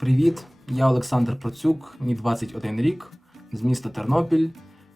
Привіт, я Олександр Процюк, мені 21 рік з міста Тернопіль.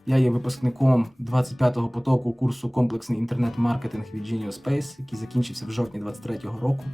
Я є випускником 25-го потоку курсу комплексний інтернет-маркетинг від Genius Space, який закінчився в жовтні 23-го року.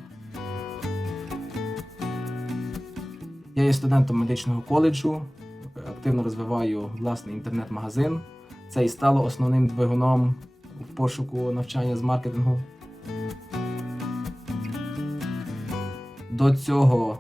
Я є студентом медичного коледжу, активно розвиваю власний інтернет-магазин. Це і стало основним двигуном в пошуку навчання з маркетингу. До цього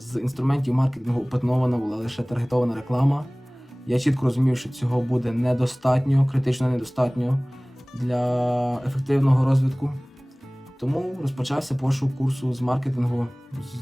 з інструментів маркетингу опанована була лише таргетована реклама. Я чітко розумів, що цього буде недостатньо, критично недостатньо для ефективного розвитку. Тому розпочався пошук курсу з маркетингу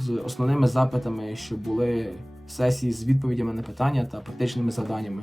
з основними запитами, що були сесії з відповідями на питання та практичними завданнями.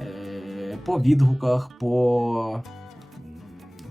Е, По відгуках, по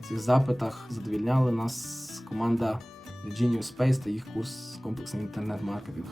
цих запитах задовільняли нас команда Genius Space та їх курс з комплексний інтернет-маркетинг.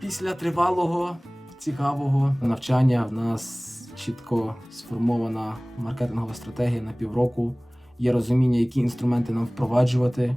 Після тривалого, цікавого навчання в нас чітко сформована маркетингова стратегія на півроку. Є розуміння, які інструменти нам впроваджувати.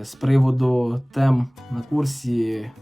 Е, З приводу тем на курсі е,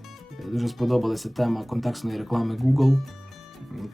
дуже сподобалася тема контекстної реклами Google,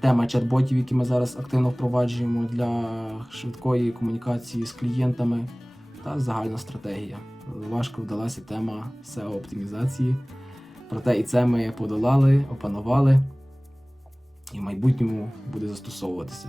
тема чат-ботів, які ми зараз активно впроваджуємо для швидкої комунікації з клієнтами, та загальна стратегія. Важко вдалася тема SEO-оптимізації. Проте і це ми подолали, опанували і в майбутньому буде застосовуватися.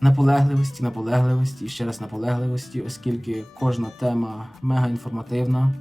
Наполегливості, наполегливості і ще раз наполегливості, оскільки кожна тема мега інформативна,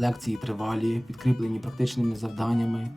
лекції тривалі, підкріплені практичними завданнями,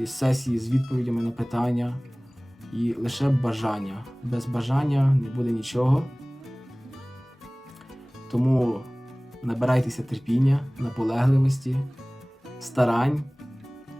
е, сесії з відповідями на питання, і лише бажання. Без бажання не буде нічого. Тому набирайтеся терпіння, наполегливості, старань,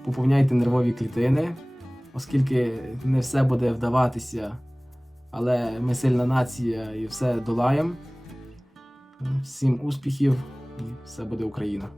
поповняйте нервові клітини, оскільки не все буде вдаватися, але ми сильна нація і все долаємо. Всім успіхів і все буде Україна!